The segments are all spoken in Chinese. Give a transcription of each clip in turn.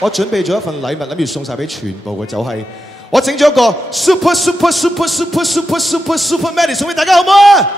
我準備咗一份禮物，諗住送晒俾全部嘅，就係、我整咗個 super super super super super super super melody 送俾大家，好唔好啊？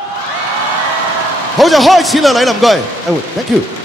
好就開始啦，李林居，，thank you。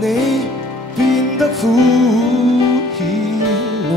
你變得敷衍我，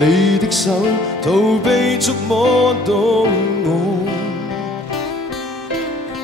你的手逃避觸摸到我。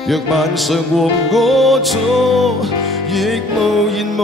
若晚上和我坐，亦無言無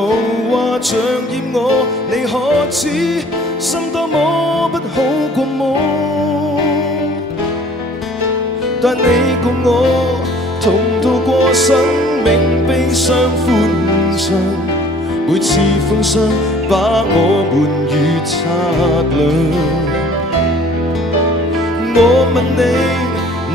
話像厭我，你可知心多麼不好過麼？但你共我同渡過生命悲傷歡每次风霜把我们如擦亮。我问你，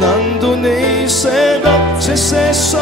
难道你舍得这些心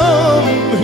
血，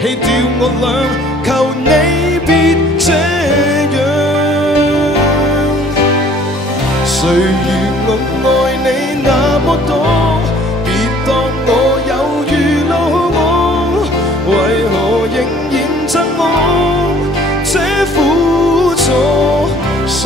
弃掉我俩？求你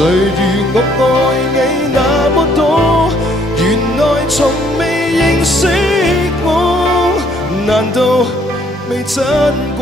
誰如我愛你那麼多，原來從未認識我，難道未真過？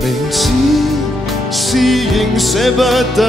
明知是仍捨不得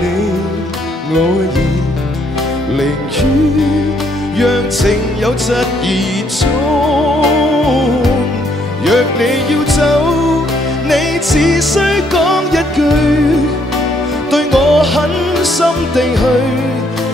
你，我已寧願讓情有疾而終。若你要走，你只需講一句，對我狠心地去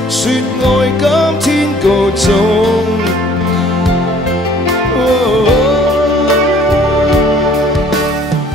說愛，今天告終。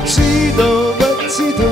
知道不知道？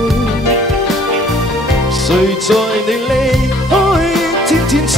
誰在你離開，天天枕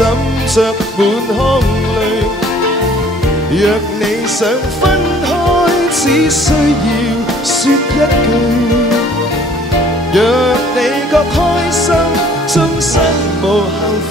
着滿腔淚。若你想分開，只需要說一句。若你覺開心，終身無後悔。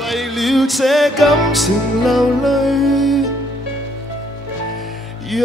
為了這感情流淚。若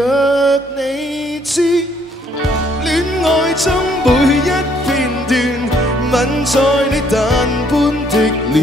你知戀愛中每一片段，吻在你淡般的臉，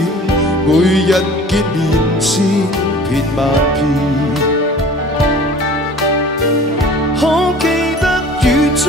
每日见面千遍萬遍。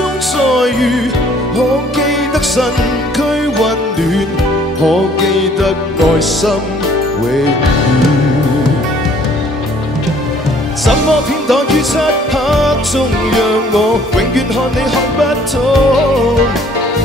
中再遇，可記得身軀溫暖，可記得愛心永遠。怎麼偏袒於漆黑中，讓我永遠看你看不透。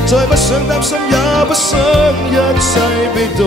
再不想擔心，也不想一切被盜。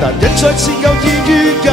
但人再次有意於街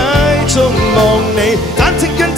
中望你，忐忑跟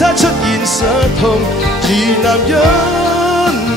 他出現失控，而男人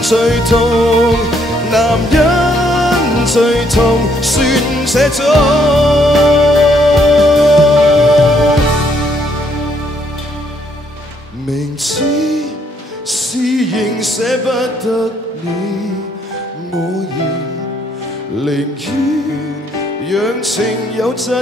最痛，男人最痛，算这种。明知是仍捨不得你，我仍宁愿让情有疾而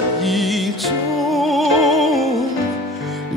終。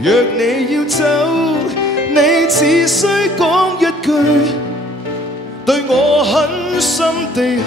若你要走，你只需講一句，對我狠心地去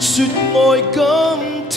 說愛，今天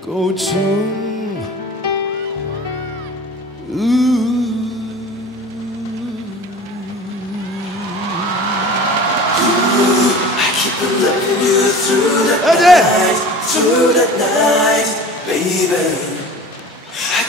告終。多謝。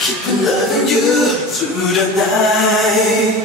keep on loving you through the night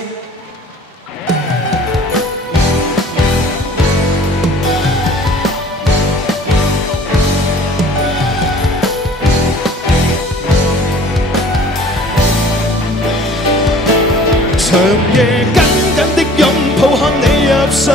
長夜緊緊的擁抱，看你入睡，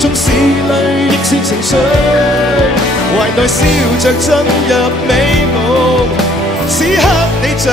縱是淚，亦是情緒。懷內笑着進入美夢，此刻。然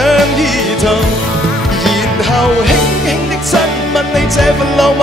後輕輕的親吻你這份浪漫，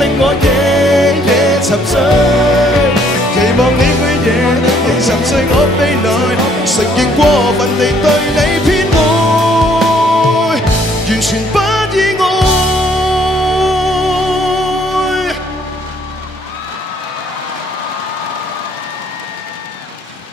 令我夜夜沉醉，期望你每夜亦沉醉我臂内，承認過分地對你偏愛，完全不意外。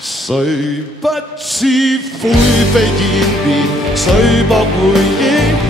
誰不知灰飛煙滅，誰博回憶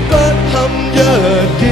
不堪一擊。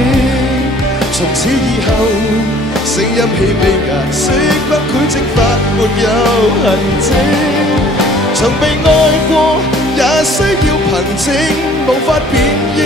從此以後，聲音氣味顏色不繪蒸發，沒有痕跡。曾被愛過，也需要憑證，無法辨認，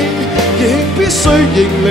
亦必須認領。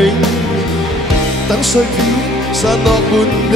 等碎片散落滿地，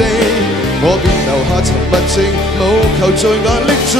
我便留下沉默靜，務求在眼淚中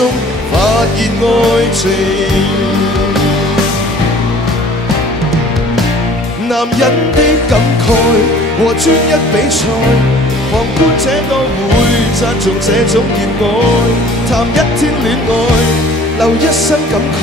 發現愛情。男人的感慨和专一比赛，旁观者都会赞颂这种热爱。谈一天恋爱，留一生感慨。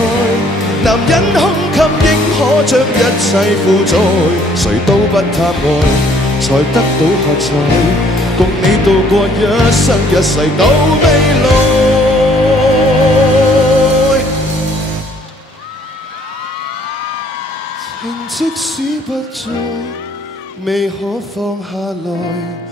男人胸襟应可将一切负载，谁都不贪爱，才得到喝彩。共你度过一生一世到未来。即使不再，未可放下来，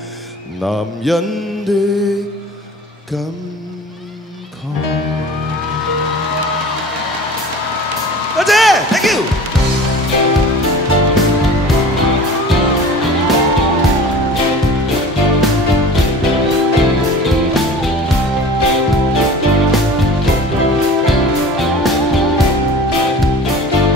男人的感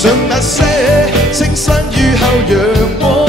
像那些清新雨後陽光，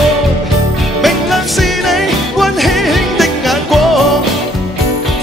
明亮是你溫馨的眼光。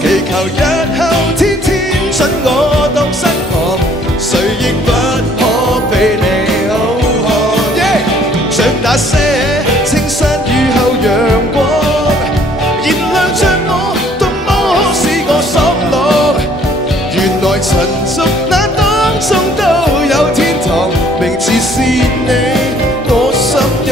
祈求日後天天准我當新郎，誰亦不可比你好看。Yeah！像那些清新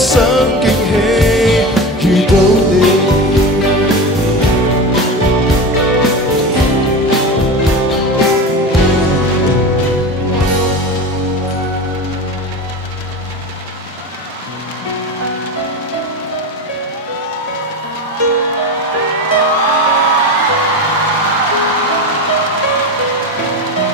心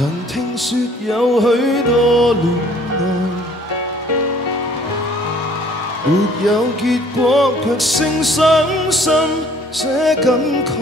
曾聽說有許多戀愛，沒有結果，卻勝相信這感慨，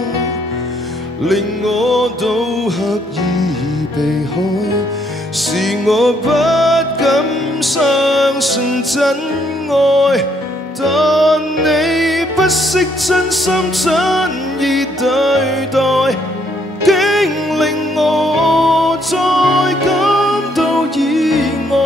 令我都刻意避開，是我不敢相信真愛，但你不惜真心真意對待。竟令再感到意外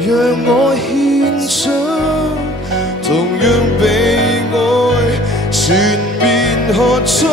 让我献上同样被爱全面喝彩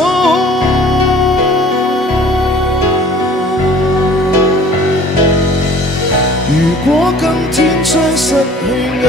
如果今天将失去眼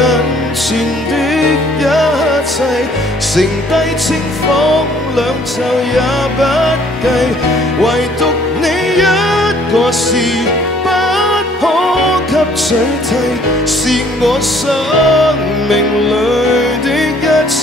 前的一切剩低清风两袖也不计唯独你一個是不可給取替，是我生命裏的一切。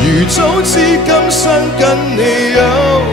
如早知今生跟你有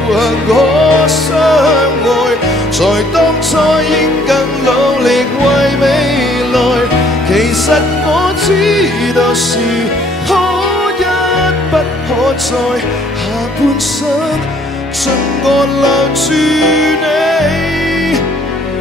幸可相愛，在當初應更努力為未來。其實我知道是可一不可再，下半生盡我留住你，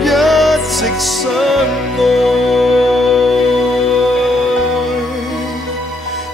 一直相愛。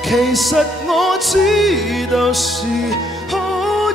其實我知道是可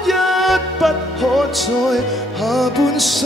一不可再，下半生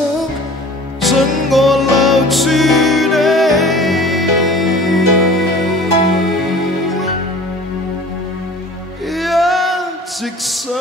盡我留住你，一直相